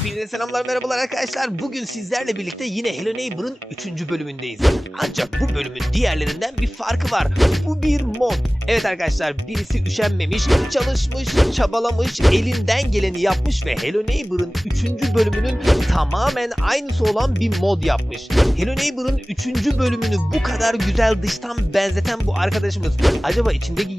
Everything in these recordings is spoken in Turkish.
Hepinize selamlar merhabalar arkadaşlar. Bugün sizlerle birlikte yine Hello Neighbor'ın 3. bölümündeyiz. Ancak bu bölümün diğerlerinden bir farkı var. Bu bir mod. Evet arkadaşlar birisi üşenmemiş, çalışmış, çabalamış, elinden geleni yapmış ve Hello Neighbor'ın 3. bölümünün tamamen aynısı olan bir mod yapmış. Hello Neighbor'ın 3. bölümünü bu kadar güzel dıştan benzeten bu arkadaşımız acaba içindeki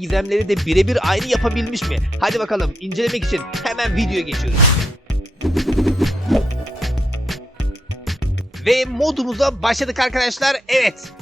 gizemleri de birebir aynı yapabilmiş mi? Hadi bakalım incelemek için hemen videoya geçiyoruz. Ve modumuza başladık arkadaşlar. Evet.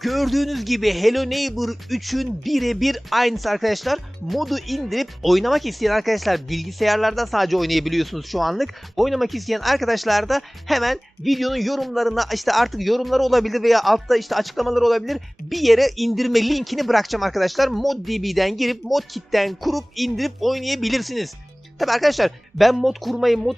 Gördüğünüz gibi Hello Neighbor 3'ün birebir aynısı arkadaşlar. Modu indirip oynamak isteyen arkadaşlar bilgisayarlarda sadece oynayabiliyorsunuz şu anlık. Oynamak isteyen arkadaşlar da hemen videonun yorumlarına işte artık yorumları olabilir veya altta işte açıklamaları olabilir. Bir yere indirme linkini bırakacağım arkadaşlar. ModDB'den girip ModKit'ten kurup indirip oynayabilirsiniz. Tabi arkadaşlar ben mod kurmayı, mod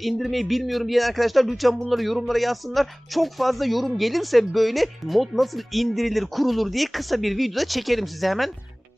indirmeyi bilmiyorum diyen arkadaşlar lütfen bunları yorumlara yazsınlar. Çok fazla yorum gelirse böyle mod nasıl indirilir, kurulur diye kısa bir videoda çekerim size hemen.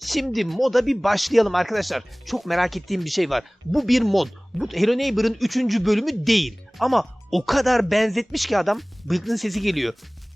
Şimdi moda bir başlayalım arkadaşlar. Çok merak ettiğim bir şey var. Bu bir mod. Bu Hello Neighbor'ın 3. bölümü değil. Ama o kadar benzetmiş ki adam. Bıyıklının sesi geliyor.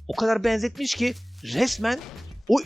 O kadar benzetmiş ki resmen o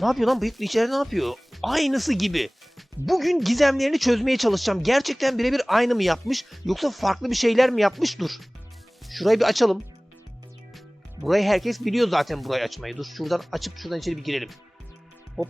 ne yapıyor lan bıyıklı içeride ne yapıyor? Aynısı gibi. Bugün gizemlerini çözmeye çalışacağım. Gerçekten birebir aynı mı yapmış yoksa farklı bir şeyler mi yapmış? Dur. Şurayı bir açalım. Burayı herkes biliyor zaten burayı açmayı. Dur şuradan açıp şuradan içeri bir girelim. Hop.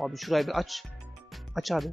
Abi şurayı bir aç. Aç abi.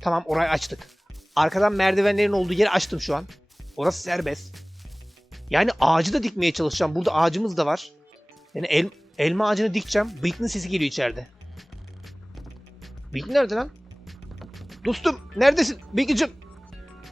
Tamam orayı açtık. Arkadan merdivenlerin olduğu yeri açtım şu an. Orası serbest. Yani ağacı da dikmeye çalışacağım. Burada ağacımız da var. Yani el, elma ağacını dikeceğim. Bıyıklının sesi geliyor içeride. Bilgi nerede lan? Dostum neredesin? Bilgicim.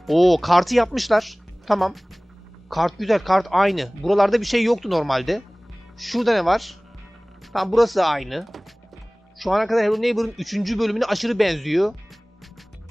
Oo kartı yapmışlar. Tamam. Kart güzel. Kart aynı. Buralarda bir şey yoktu normalde. Şurada ne var? Tamam burası da aynı. Şu ana kadar Hello Neighbor'ın 3. bölümüne aşırı benziyor.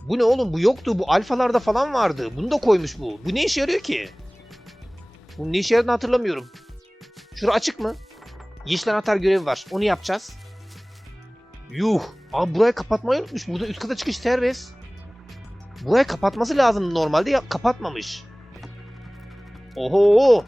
Bu ne oğlum? Bu yoktu. Bu alfalarda falan vardı. Bunu da koymuş bu. Bu ne işe yarıyor ki? Bunun ne işe yaradığını hatırlamıyorum. Şura açık mı? Yeşil anahtar görevi var. Onu yapacağız. Yuh. Abi burayı kapatmayı unutmuş. Burada üst kata çıkış serbest. Burayı kapatması lazım normalde ya kapatmamış. Oho.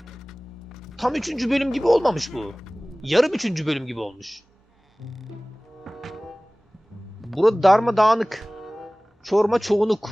Tam üçüncü bölüm gibi olmamış bu. Yarım üçüncü bölüm gibi olmuş. Burada darma dağınık. Çorma çoğunluk.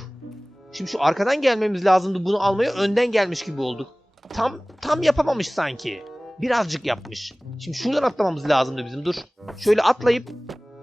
Şimdi şu arkadan gelmemiz lazımdı bunu almaya önden gelmiş gibi olduk. Tam tam yapamamış sanki. Birazcık yapmış. Şimdi şuradan atlamamız lazımdı bizim dur. Şöyle atlayıp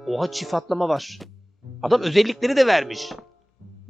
Oha çift atlama var. Adam özellikleri de vermiş.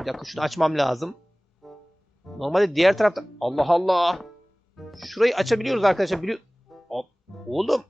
Bir dakika şunu açmam lazım. Normalde diğer tarafta... Allah Allah. Şurayı açabiliyoruz arkadaşlar. Biliyor... Oğlum.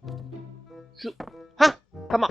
Şu... Hah tamam.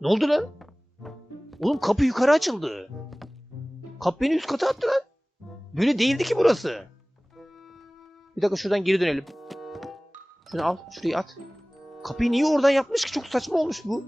Ne oldu lan? Oğlum kapı yukarı açıldı. Kapı beni üst kata attı lan. Böyle değildi ki burası. Bir dakika şuradan geri dönelim. Şunu al. Şurayı at. Kapıyı niye oradan yapmış ki? Çok saçma olmuş bu.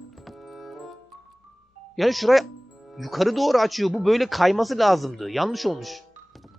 Yani şuraya yukarı doğru açıyor. Bu böyle kayması lazımdı. Yanlış olmuş.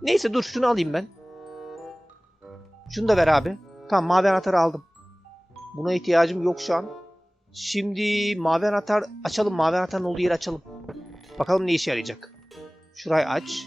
Neyse dur şunu alayım ben. Şunu da ver abi. Tamam mavi anahtarı aldım. Buna ihtiyacım yok şu an. Şimdi mavi anahtar açalım. Mavi anahtarın olduğu yeri açalım. Bakalım ne işe yarayacak. Şurayı aç.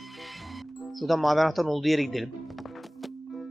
Şuradan mavi anahtarın olduğu yere gidelim.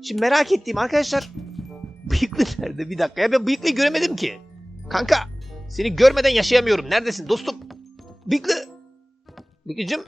Şimdi merak ettiğim arkadaşlar Bıyıklı nerede? Bir dakika ya ben bıyıklıyı göremedim ki. Kanka seni görmeden yaşayamıyorum. Neredesin dostum? Bıyıklı. Bıyıklıcım.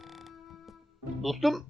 Dostum.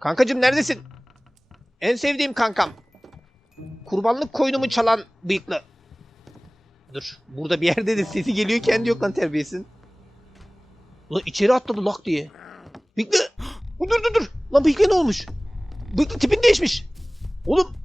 Kankacım neredesin? En sevdiğim kankam. Kurbanlık koyunumu çalan bıyıklı. Dur. Burada bir yerde de sesi geliyor kendi yok lan terbiyesin. Ulan içeri atladı lak diye. Bıyıklı. Dur dur dur. Lan bıyıklı ne olmuş? Bıyıklı tipin değişmiş. Oğlum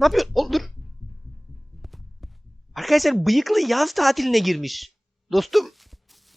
ne yapıyorsun? Oğlum dur. Arkadaşlar bıyıklı yaz tatiline girmiş. Dostum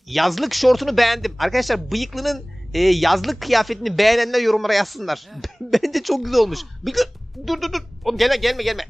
yazlık şortunu beğendim. Arkadaşlar bıyıklının e, yazlık kıyafetini beğenenler yorumlara yazsınlar. Bence çok güzel olmuş. Bıyıklı dur dur dur. Oğlum gelme gelme gelme.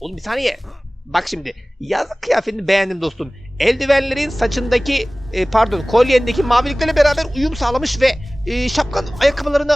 Oğlum bir saniye. Bak şimdi yazlık kıyafetini beğendim dostum. Eldivenlerin saçındaki e, pardon kolyendeki maviliklerle beraber uyum sağlamış ve e, şapkanın ayakkabılarını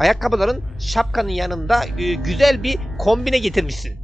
ayakkabıların şapkanın yanında e, güzel bir kombine getirmişsin.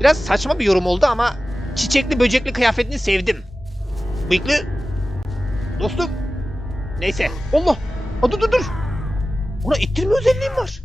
Biraz saçma bir yorum oldu ama çiçekli böcekli kıyafetini sevdim. Bıyıklı. Dostum. Neyse. Allah. Aa, dur dur dur. Buna ittirme özelliğim var.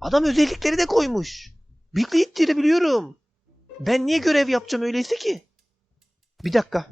Adam özellikleri de koymuş. Bıyıklı ittirebiliyorum. Ben niye görev yapacağım öyleyse ki? Bir dakika.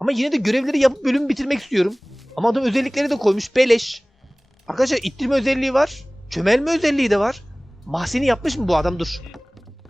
Ama yine de görevleri yapıp bölümü bitirmek istiyorum. Ama adam özellikleri de koymuş. Beleş. Arkadaşlar ittirme özelliği var. Çömelme özelliği de var. Mahzeni yapmış mı bu adam? Dur.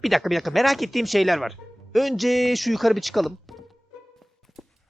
Bir dakika bir dakika. Merak ettiğim şeyler var. Önce şu yukarı bir çıkalım.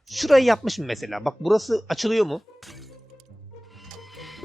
Şurayı yapmış mı mesela? Bak burası açılıyor mu?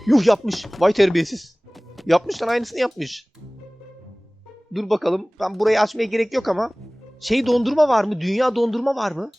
Yuh yapmış. Vay terbiyesiz. Yapmış lan aynısını yapmış. Dur bakalım. Ben burayı açmaya gerek yok ama. Şey dondurma var mı? Dünya dondurma var mı?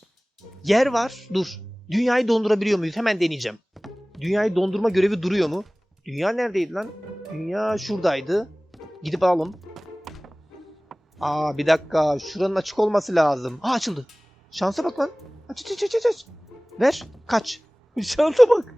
Yer var. Dur. Dünyayı dondurabiliyor muyuz? Hemen deneyeceğim. Dünyayı dondurma görevi duruyor mu? Dünya neredeydi lan? Dünya şuradaydı. Gidip alalım. Aa bir dakika. Şuranın açık olması lazım. Aa açıldı. Şansa bak lan. Aç aç aç aç aç. Ver. Kaç. Şansa bak.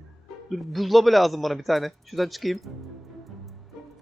Dur buzdolabı lazım bana bir tane. Şuradan çıkayım.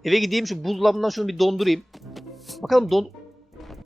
Eve gideyim şu buzdolabından şunu bir dondurayım. Bakalım don...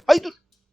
Ay dur.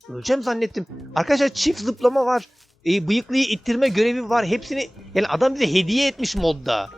Öleceğim zannettim. Arkadaşlar çift zıplama var. E, bıyıklıyı ittirme görevi var. Hepsini... Yani adam bize hediye etmiş modda.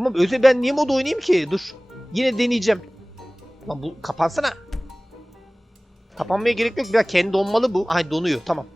Ama özel ben niye mod oynayayım ki? Dur. Yine deneyeceğim. Lan bu kapansana. Kapanmaya gerek yok. Biraz kendi donmalı bu. Ay donuyor. Tamam.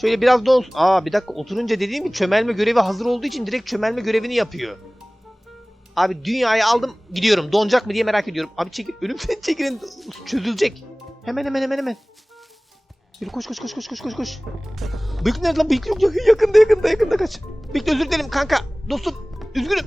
Şöyle biraz donsun. Aa bir dakika oturunca dediğim gibi çömelme görevi hazır olduğu için direkt çömelme görevini yapıyor. Abi dünyayı aldım gidiyorum. Donacak mı diye merak ediyorum. Abi çekil. Ölümden çekilin. Çözülecek. Hemen hemen hemen hemen. Yürü koş koş koş koş koş koş koş. Bıyık nerede lan? Bıyık yok yakın yakında yakında yakında kaç. Bıyık özür dilerim kanka. Dostum üzgünüm.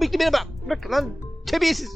Bıyık beni bırak. Bırak lan terbiyesiz.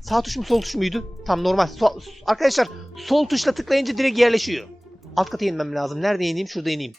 Sağ tuş mu sol tuş muydu? Tam normal. Sol- arkadaşlar sol tuşla tıklayınca direkt yerleşiyor. Alt kata inmem lazım. Nerede ineyim? Şurada ineyim.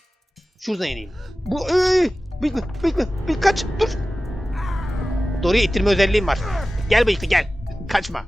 Şurada ineyim. Bu ey! Bıyıklı, bıyıklı, bıyık kaç, dur. Doğruya ittirme özelliğim var. Gel bıyıklı gel. Kaçma.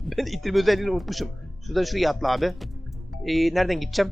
Ben ittirme özelliğini unutmuşum. Şuradan şuraya atla abi. Ee, nereden gideceğim?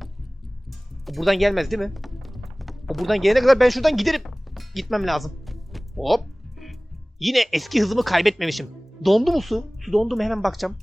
O buradan gelmez değil mi? O buradan gelene kadar ben şuradan giderim. Gitmem lazım. Hop. Yine eski hızımı kaybetmemişim. Dondu mu su? Su dondu mu hemen bakacağım.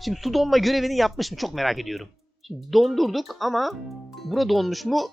Şimdi su donma görevini yapmış mı? Çok merak ediyorum. Şimdi dondurduk ama bura donmuş mu?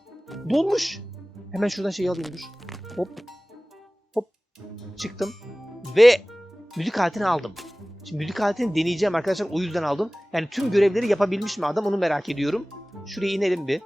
Donmuş. Hemen şuradan şeyi alayım dur. Hop. Hop. Çıktım. Ve müzik aletini aldım. Şimdi müzik aletini deneyeceğim arkadaşlar o yüzden aldım. Yani tüm görevleri yapabilmiş mi adam onu merak ediyorum. Şuraya inelim bir.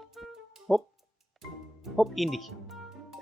Hop. Hop indik.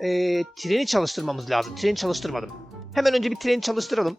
Ee, treni çalıştırmamız lazım. Treni çalıştırmadım. Hemen önce bir treni çalıştıralım.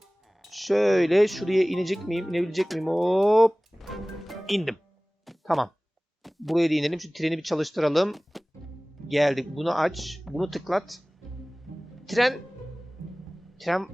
Şöyle şuraya inecek miyim? İnebilecek miyim? Hop. İndim. Tamam. Buraya da inelim. Şu treni bir çalıştıralım. Geldik. Bunu aç. Bunu tıklat. Tren... Tren...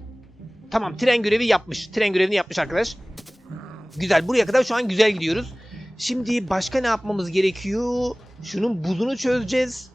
Tamam tren görevi yapmış. Tren görevini yapmış arkadaş. Güzel. Buraya kadar şu an güzel gidiyoruz. Şimdi başka ne yapmamız gerekiyor? Şunun buzunu çözeceğiz.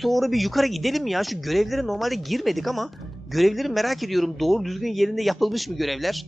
Sonra bir yukarı gidelim ya. Şu görevlere normalde girmedik ama görevleri merak ediyorum. Doğru düzgün yerinde yapılmış mı görevler?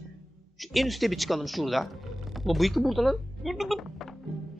Şu en üste bir çıkalım şurada. Bu bıyıklı burada lan.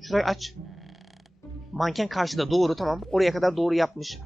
Şurayı aç. Manken karşıda doğru tamam. Oraya kadar doğru yapmış.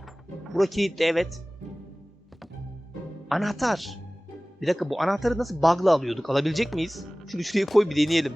Bura kilitli evet. Anahtar. Bir dakika bu anahtarı nasıl bug'la alıyorduk? Alabilecek miyiz? Şunu şuraya koy bir deneyelim.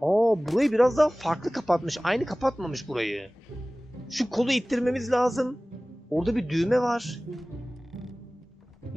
Aa burayı biraz daha farklı kapatmış. Aynı kapatmamış burayı. Şu kolu ittirmemiz lazım. Orada bir düğme var.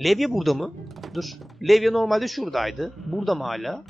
Levye burada mı? Dur. Levye normalde şuradaydı. Burada mı hala?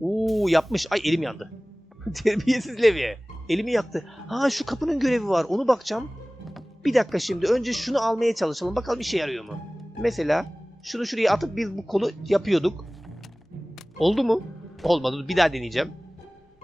Oo yapmış. Ay elim yandı. Terbiyesiz levye. Elimi yaktı. Ha şu kapının görevi var. Onu bakacağım. Bir dakika şimdi. Önce şunu almaya çalışalım. Bakalım işe yarıyor mu? Mesela şunu şuraya atıp biz bu kolu yapıyorduk. Oldu mu? Olmadı. Bir daha deneyeceğim.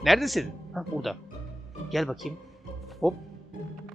Neredesin? Ha burada. Gel bakayım.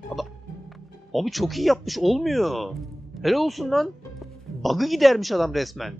Abi, abi çok iyi yapmış. Olmuyor. Helal olsun lan. Bug'ı gidermiş adam resmen.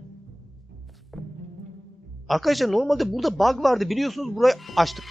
Arkadaşlar normalde burada bug vardı biliyorsunuz burayı açtık.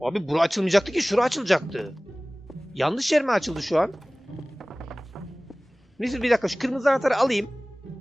Abi bura açılmayacaktı ki şura açılacaktı. Yanlış yer mi açıldı şu an? Neyse bir dakika şu kırmızı anahtarı alayım.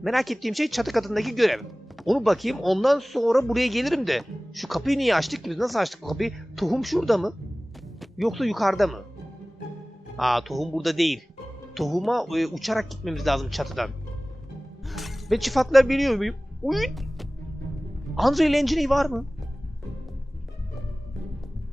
Merak ettiğim şey çatı katındaki görev. Onu bakayım ondan sonra buraya gelirim de. Şu kapıyı niye açtık ki biz nasıl açtık bu kapıyı? Tohum şurada mı? Yoksa yukarıda mı? Aa tohum burada değil. Tohuma e, uçarak gitmemiz lazım çatıdan. Ve çift atlayabiliyor muyum? Uy! Unreal Engine var mı?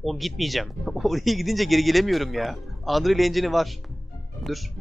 Oğlum gitmeyeceğim. Oraya gidince geri gelemiyorum ya. Unreal Engine'i var. Dur.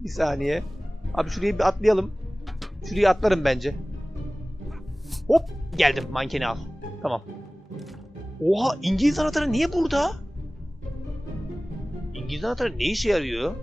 Bir saniye. Abi şuraya bir atlayalım. Şuraya atlarım bence. Hop geldim mankeni al. Tamam. Oha İngiliz anahtarı niye burada? İngiliz anahtarı ne işe yarıyor?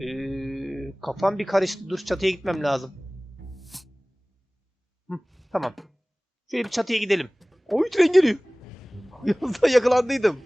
Ee, kafam bir karıştı. Dur çatıya gitmem lazım. Hı, tamam. Şöyle bir çatıya gidelim. Oy tren geliyor. Yalnız yakalandıydım.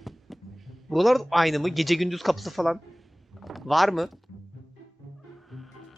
Buralar aynı mı? Gece gündüz kapısı falan. Var mı?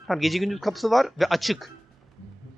Tamam gece gündüz kapısı var ve açık.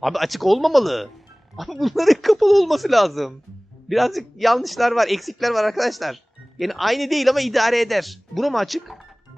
Abi açık olmamalı. Abi bunların kapalı olması lazım. Birazcık yanlışlar var, eksikler var arkadaşlar. Yani aynı değil ama idare eder. Bura mı açık?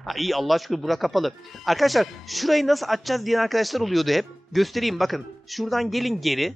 Ha iyi Allah şükür bura kapalı. Arkadaşlar şurayı nasıl açacağız diyen arkadaşlar oluyordu hep. Göstereyim bakın. Şuradan gelin geri.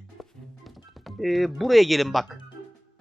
Ee, buraya gelin bak.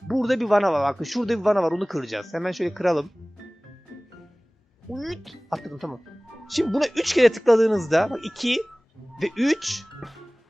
Burada bir vana var bakın. Şurada bir vana var onu kıracağız. Hemen şöyle kıralım. Uyut. Atladım tamam. Şimdi buna 3 kere tıkladığınızda bak 2 ve 3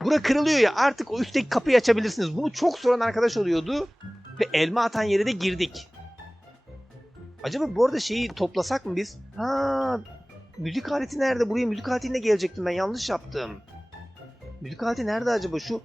bura kırılıyor ya artık o üstteki kapıyı açabilirsiniz. Bunu çok soran arkadaş oluyordu ve elma atan yere de girdik. Acaba bu arada şeyi toplasak mı biz? Ha, müzik aleti nerede? Buraya müzik aletiyle gelecektim ben yanlış yaptım. Müzik aleti nerede acaba şu?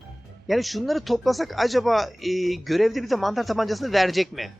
Yani şunları toplasak acaba e, görevde bize mantar tabancasını verecek mi?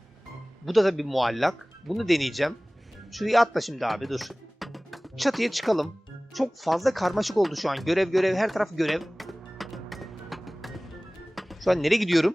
Bu da tabii muallak. Bunu deneyeceğim. Şurayı atla şimdi abi dur. Çatıya çıkalım. Çok fazla karmaşık oldu şu an. Görev görev her taraf görev. Şu an nereye gidiyorum?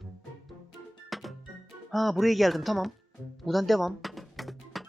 Ha buraya geldim tamam. Buradan devam.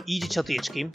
İyice çatıya çıkayım.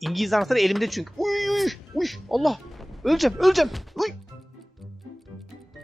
İngiliz anahtarı elimde çünkü. Uy uy uy Allah. Öleceğim öleceğim. Uy.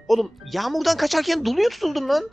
Oğlum yağmurdan kaçarken doluya tutuldum lan.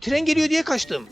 Tren geliyor diye kaçtım.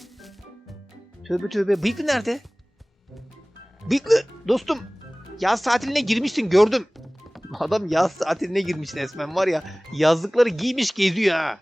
Tövbe tövbe. Bıyıklı nerede? Bıyıklı dostum. Yaz tatiline girmişsin gördüm. Adam yaz tatiline girmiş resmen var ya. Yazlıkları giymiş geziyor ha.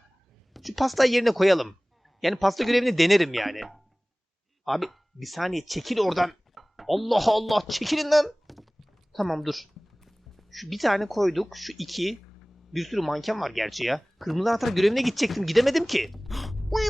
Şu pastayı yerine koyalım. Yani pasta görevini denerim yani. Abi bir saniye çekil oradan. Allah Allah çekilin lan. Tamam dur. Şu bir tane koyduk. Şu iki. Bir sürü manken var gerçi ya. Kırmızı anahtar görevine gidecektim. Gidemedim ki. Uy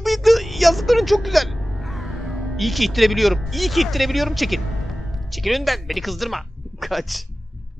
yazdıkların çok güzel. İyi ki ittirebiliyorum. İyi ki ittirebiliyorum çekil. Çekil önden beni kızdırma. Kaç.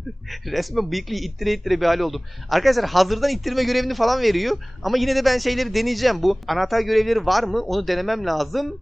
Resmen bıyıklıyı ittire ittire bir hal oldum. Arkadaşlar hazırdan ittirme görevini falan veriyor. Ama yine de ben şeyleri deneyeceğim. Bu anahtar görevleri var mı? Onu denemem lazım.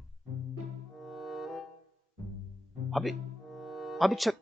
Abi. Abi çat.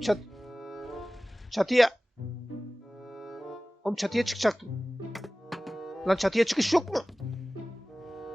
Çat. Çatıya. Oğlum çatıya çıkacaktım. Lan çatıya çıkış yok mu?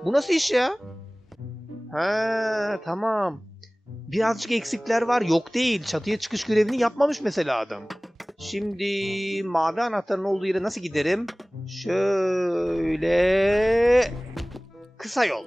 Bu nasıl iş ya? Ha tamam. Birazcık eksikler var. Yok değil. Çatıya çıkış görevini yapmamış mesela adam. Şimdi mavi anahtarın olduğu yere nasıl giderim? Şöyle kısa yol.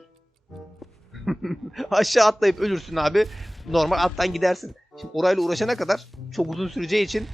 Aşağı atlayıp ölürsün abi. Normal attan gidersin. Şimdi orayla uğraşana kadar çok uzun süreceği için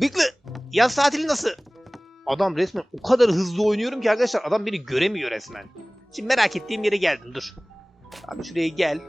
Bıyıklı yaz tatili nasıl? Adam resmen o kadar hızlı oynuyorum ki arkadaşlar adam beni göremiyor resmen. Şimdi merak ettiğim yere geldim dur. Abi şuraya gel.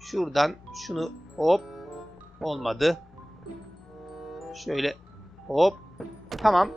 Şuradan şunu hop olmadı. Şöyle hop. Tamam.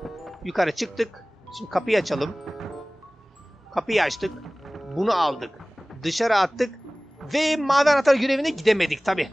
Yukarı çıktık. Şimdi kapıyı açalım. Kapıyı açtık. Bunu aldık. Dışarı attık. Ve mavi anahtar görevine gidemedik tabi.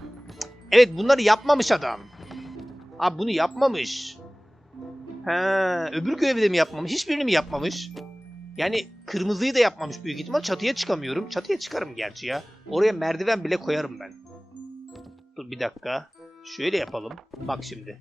Evet bunları yapmamış adam. Abi bunu yapmamış. Ha, öbür görevi de mi yapmamış? Hiçbirini mi yapmamış? Yani kırmızıyı da yapmamış büyük ihtimal. Çatıya çıkamıyorum. Çatıya çıkarım gerçi ya. Oraya merdiven bile koyarım ben. Dur bir dakika. Şöyle yapalım. Bak şimdi.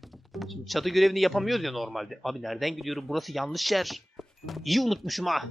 Şimdi çatı görevini yapamıyoruz ya normalde. Abi nereden gidiyorum? Burası yanlış yer. İyi unutmuşum ha.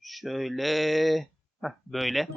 Şöyle. Heh, böyle.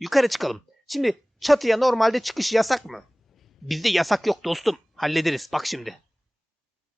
Yukarı çıkalım. Şimdi çatıya normalde çıkış yasak mı? Bizde yasak yok dostum. Hallederiz. Bak şimdi.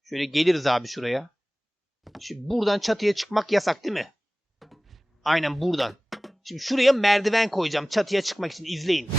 Şöyle geliriz abi şuraya. Şimdi buradan çatıya çıkmak yasak değil mi? Aynen buradan. Şimdi şuraya merdiven koyacağım çatıya çıkmak için izleyin.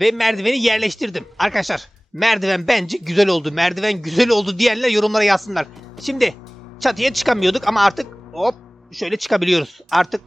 Ve merdiveni yerleştirdim. Arkadaşlar merdiven bence güzel oldu. Merdiven güzel oldu diyenler yorumlara yazsınlar. Şimdi çatıya çıkamıyorduk ama artık hop şöyle çıkabiliyoruz. Artık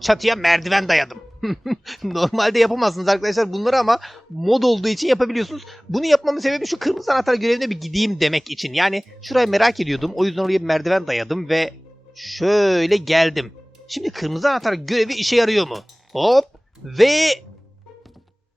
çatıya merdiven dayadım. Normalde yapamazsınız arkadaşlar bunları ama mod olduğu için yapabiliyorsunuz. Bunu yapmamın sebebi şu kırmızı anahtar görevine bir gideyim demek için. Yani şurayı merak ediyordum. O yüzden oraya bir merdiven dayadım ve şöyle geldim. Şimdi kırmızı anahtar görevi işe yarıyor mu? Hop ve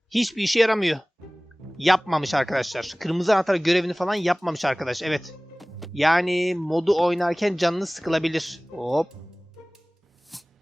hiçbir işe yaramıyor. Yapmamış arkadaşlar. Kırmızı anahtar görevini falan yapmamış arkadaş. Evet. Yani modu oynarken canınız sıkılabilir. Hop.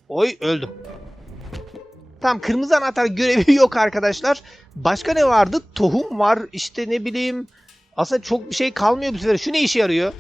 Oy öldüm. Tamam kırmızı anahtar görevi yok arkadaşlar. Başka ne vardı? Tohum var. İşte ne bileyim. Aslında çok bir şey kalmıyor bu sefer. Şu ne işe yarıyor?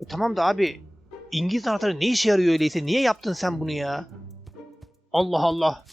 E, tamam da abi. İngiliz anahtarı ne işe yarıyor öyleyse? Niye yaptın sen bunu ya? Allah Allah.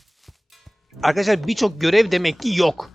Arkadaşlar birçok görev demek ki yok.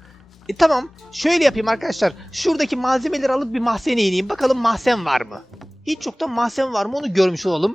E tamam. Şöyle yapayım arkadaşlar. Şuradaki malzemeleri alıp bir mahzene ineyim. Bakalım mahzen var mı? Hiç yoktan mahzen var mı onu görmüş olalım.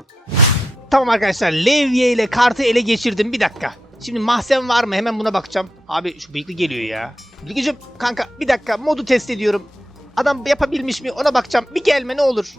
Tamam arkadaşlar. Levye ile kartı ele geçirdim. Bir dakika. Şimdi mahzen var mı? Hemen buna bakacağım. Abi şu bıyıklı geliyor ya. Bilgicim kanka bir dakika modu test ediyorum. Adam yapabilmiş mi ona bakacağım. Bir gelme ne olur.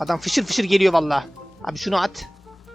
Adam fışır fışır geliyor valla. Abi şunu at.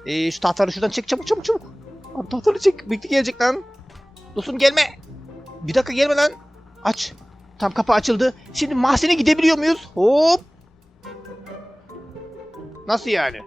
Ee, şu tahtaları şuradan çek çabuk çabuk çabuk. Abi tahtaları çek. Bıyıklı gelecek lan. Dostum gelme. Bir dakika gelme lan. Aç. Tam kapı açıldı. Şimdi mahzene gidebiliyor muyuz? Hop. Nasıl yani?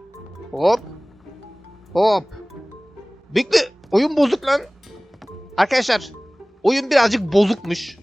Hop. Hop. Bekle. Oyun bozuk lan. Arkadaşlar. Oyun birazcık bozukmuş.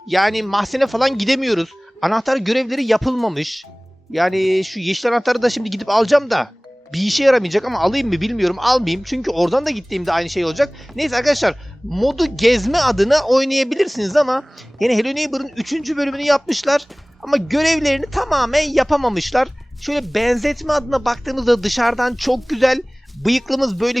Yani mahzene falan gidemiyoruz. Anahtar görevleri yapılmamış. Yani şu yeşil anahtarı da şimdi gidip alacağım da. Bir işe yaramayacak ama alayım mı bilmiyorum almayayım. Çünkü oradan da gittiğimde aynı şey olacak. Neyse arkadaşlar modu gezme adına oynayabilirsiniz ama yine Hello Neighbor'ın 3. bölümünü yapmışlar. Ama görevlerini tamamen yapamamışlar. Şöyle benzetme adına baktığımızda dışarıdan çok güzel. Bıyıklımız böyle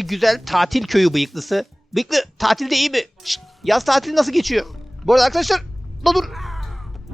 güzel. Tatil köyü bıyıklısı. Bıyıklı tatilde iyi mi? Şşt, yaz tatili nasıl geçiyor? Bu arada arkadaşlar dur dur.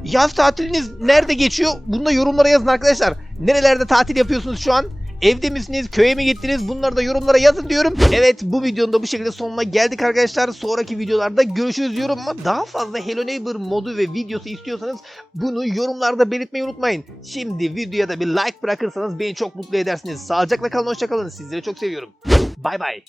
Yaz tatiliniz nerede geçiyor? Bunu da yorumlara yazın arkadaşlar. Nerelerde tatil yapıyorsunuz şu an? Evde misiniz? Köye mi gittiniz? Bunları da yorumlara yazın diyorum. Evet bu videonun da bu şekilde sonuna geldik arkadaşlar. Sonraki videolarda görüşürüz diyorum ama daha fazla Hello Neighbor modu ve videosu istiyorsanız bunu yorumlarda belirtmeyi unutmayın. Şimdi videoya da bir like bırakırsanız beni çok mutlu edersiniz. Sağlıcakla kalın hoşçakalın. Sizleri çok seviyorum. Bay bay.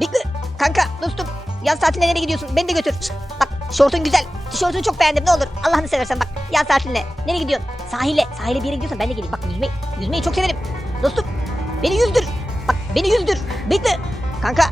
Bigli kanka dostum yaz tatiline nereye gidiyorsun? Beni de götür. Bak şortun güzel. Tişörtünü çok beğendim ne olur. Allah'ını seversen bak yaz tatiline. Nereye gidiyorsun? Sahile. Sahile bir yere gidiyorsan ben de geleyim. Bak yüzmeyi, yüzmeyi çok severim. Dostum beni yüzdür. Bak beni yüzdür. Bigli kanka.